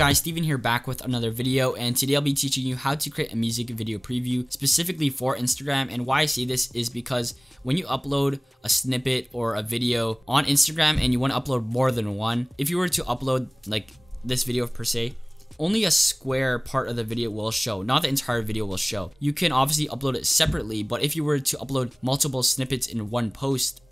guys, Steven here back with another video and today I'll be teaching you how to create a music video preview specifically for Instagram and why I say this is because when you upload a snippet or a video on Instagram and you want to upload more than one, if you were to upload like this video per se, only a square part of the video will show, not the entire video will show. You can obviously upload it separately, but if you were to upload multiple snippets in one post,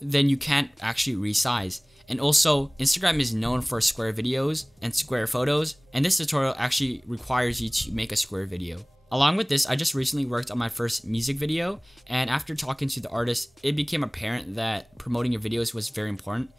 then you can't actually resize. And also, Instagram is known for square videos and square photos, and this tutorial actually requires you to make a square video. Along with this, I just recently worked on my first music video, and after talking to the artist, it became apparent that promoting your videos was very important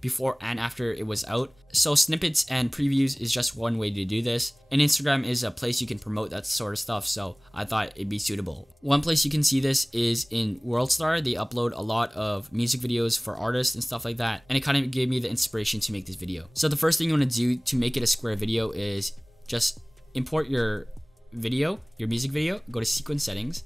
before and after it was out. So snippets and previews is just one way to do this. And Instagram is a place you can promote that sort of stuff, so I thought it'd be suitable. One place you can see this is in WorldStar. They upload a lot of music videos for artists and stuff like that. And it kind of gave me the inspiration to make this video. So the first thing you want to do to make it a square video is just import your video, your music video, go to sequence settings,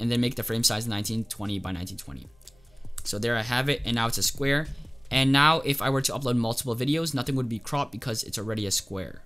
and then make the frame size 1920 by 1920. So there I have it, and now it's a square. And now if I were to upload multiple videos, nothing would be cropped because it's already a square.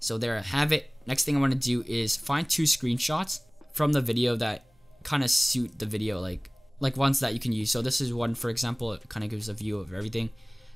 So there I have it. Next thing I want to do is find two screenshots from the video that kind of suit the video, like like ones that you can use. So this is one, for example, it kind of gives a view of everything.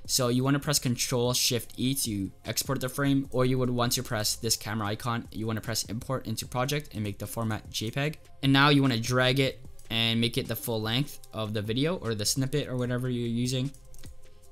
So you want to press Control Shift E to export the frame, or you would want to press this camera icon. You want to press Import into Project and make the format JPEG. And now you want to drag it and make it the full length of the video or the snippet or whatever you're using.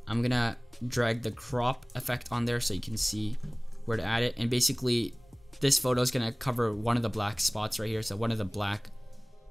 I'm gonna drag the crop effect on there so you can see where to add it. And basically, this photo is gonna cover one of the black spots right here. So one of the black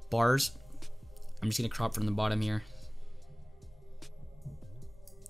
bars. I'm just gonna crop from the bottom here.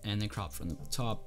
And then crop from the top.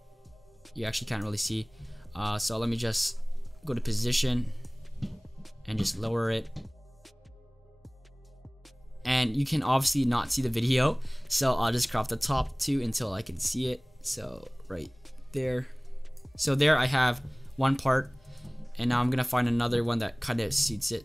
You actually can't really see. Uh, so let me just go to position and just lower it and you can obviously not see the video. So I'll just crop the top two until I can see it. So right there. So there I have one part and now I'm gonna find another one that kind of suits it.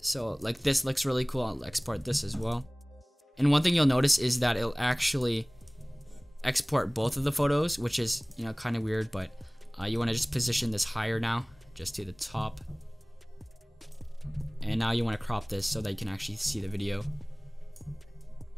So like this looks really cool I'll export this as well. And one thing you'll notice is that it'll actually export both of the photos which is you know kind of weird but uh, you want to just position this higher now just to the top and now you want to crop this so that you can actually see the video.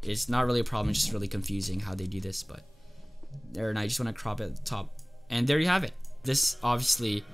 It's not really a problem, it's just really confusing how they do this, but there, and I just want to crop it at the top. And there you have it. This obviously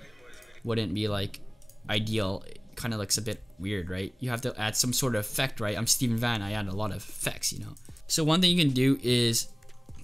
wouldn't be like ideal. It kind of looks a bit weird, right? You have to add some sort of effect, right? I'm Steven Van, I add a lot of effects, you know? So one thing you can do is,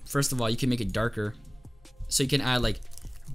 first of all, you can make it darker. So you can add like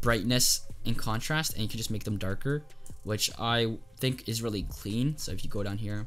brightness and contrast, and you can just make them darker which I think is really clean. So if you go down here,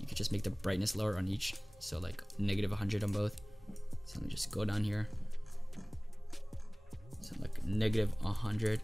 you can just make the brightness lower on each. So like negative 100 on both. So let me just go down here. So like negative 100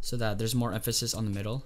so that there's more emphasis on the middle.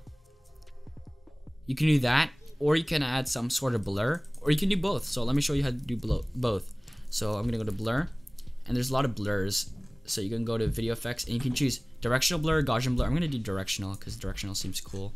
You can do that or you can add some sort of blur or you can do both. So let me show you how to do both. So I'm gonna go to blur and there's a lot of blurs so you can go to video effects and you can choose directional blur, Gaussian blur. I'm gonna do directional because directional seems cool.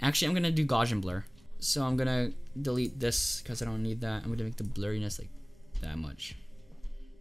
Actually, I'm gonna do Gaussian blur. So I'm gonna delete this because I don't need that. I'm gonna make the blurriness like that much.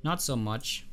Not so much.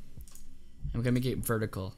I'm gonna make it vertical.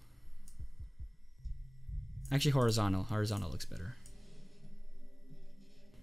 Actually horizontal. Horizontal looks better.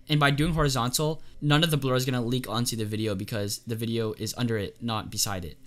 And by doing horizontal, none of the blur is gonna leak onto the video because the video is under it, not beside it.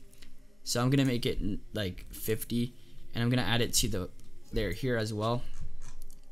So I'm gonna make it like 50 and I'm gonna add it to the layer here as well.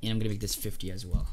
And I'm gonna make this 50 as well.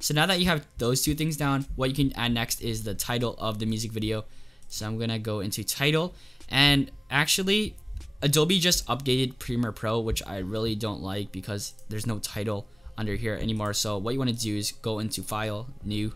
So now that you have those two things down, what you can add next is the title of the music video. So I'm gonna go into title and actually Adobe just updated Premiere Pro, which I really don't like because there's no title under here anymore. So what you want to do is go into File, New,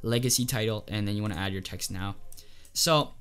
Legacy Title, and then you want to add your text now. So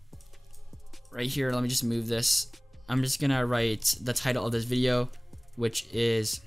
right here, let me just move this. I'm just gonna write the title of this video, which is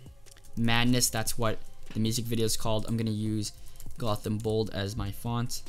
Madness. That's what the music video is called. I'm gonna use Gotham Bold as my font.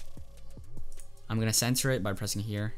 I'm gonna center it by pressing here.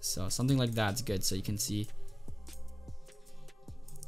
So something like that's good so you can see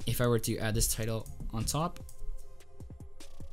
if I were to add this title on top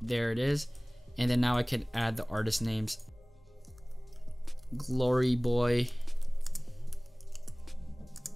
there it is and then now I can add the artist names Glory Boy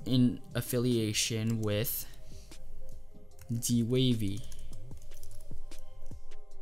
in affiliation with DWavy.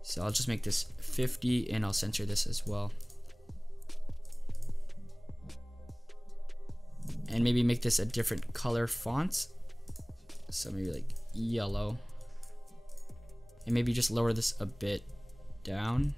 So I'll just make this 50 and I'll censor this as well. And maybe make this a different color font. So maybe like yellow. And maybe just lower this a bit down.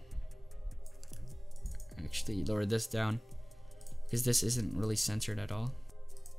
Actually lower this down because this isn't really censored at all.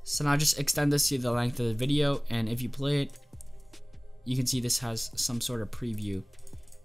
So now just extend this to the length of the video and if you play it, you can see this has some sort of preview.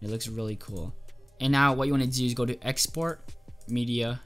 It looks really cool. And now what you want to do is go to export media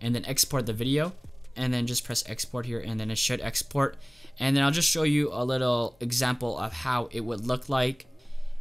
and then export the video and then just press export here and then it should export and then I'll just show you a little example of how it would look like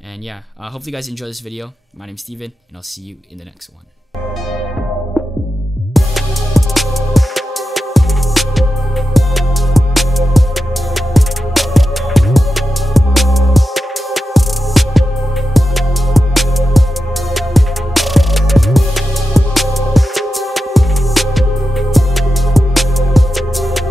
and yeah uh, hopefully you guys enjoy this video my name's Steven and I'll see you in the next one